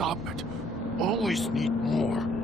stop it. Always need more.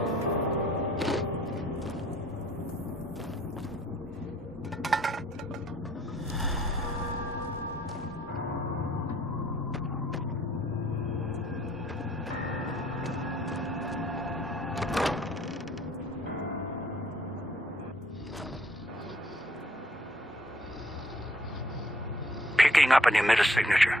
Picking up emit a signature.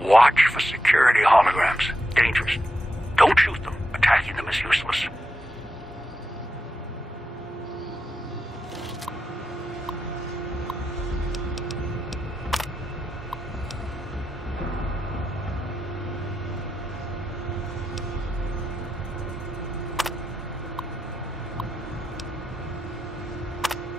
Watch for security holograms. Dangerous. Don't shoot them. Attacking them is useless.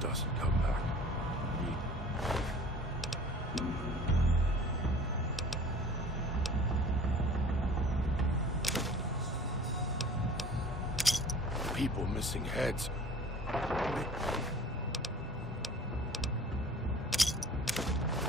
Doesn't come back. People missing heads.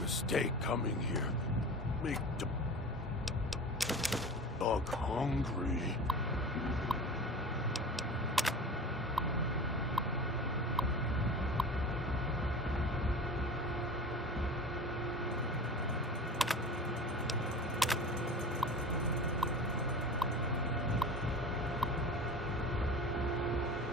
Mistake coming here. Make the dog hungry.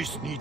It.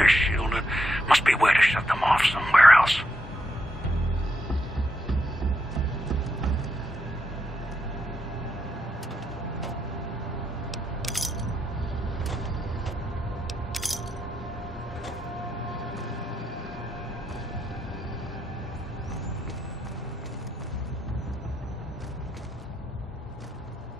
Means they're. Must be a way to shut them off somewhere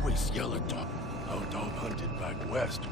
Always. No dog hunted back west.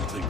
Something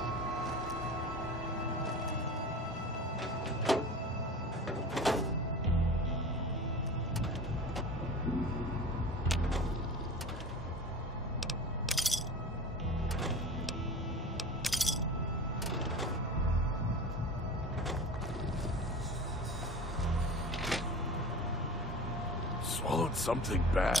something bad.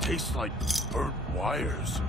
Tastes like burnt wires.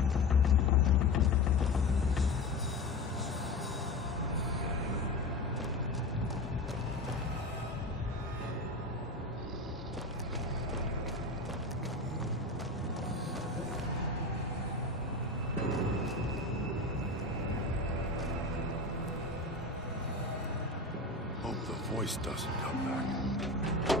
Voice doesn't come back.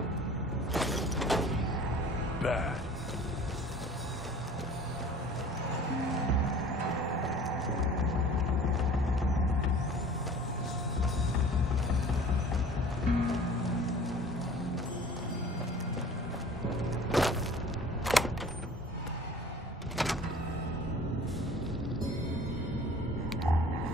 Bad.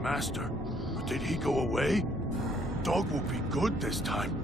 Master? Did he go away? Dog will be good this time.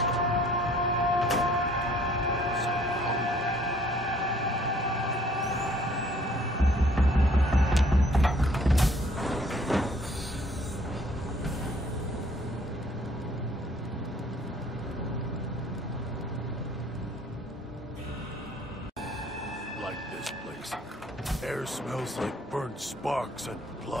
Sparks and blood.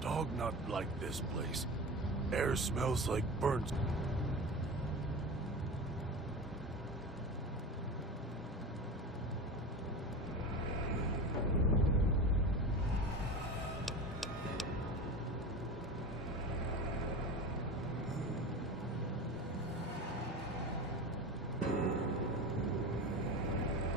Dog not like this place. Air smells like burnt...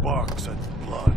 Sparks and blood.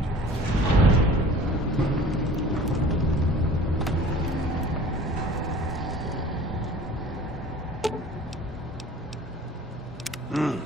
Hmm.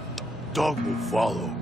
Dog will follow.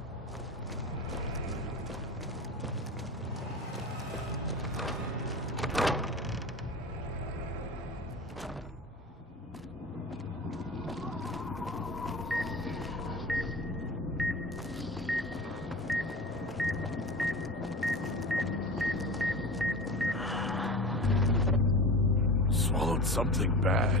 Something bad.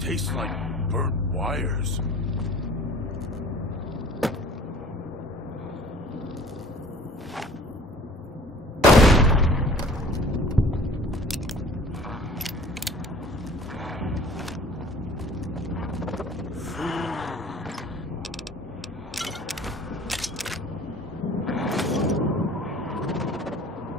Tastes like burnt wires.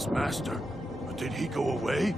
his master. But did he go away?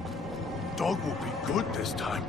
Dog will be good this time.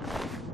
problem.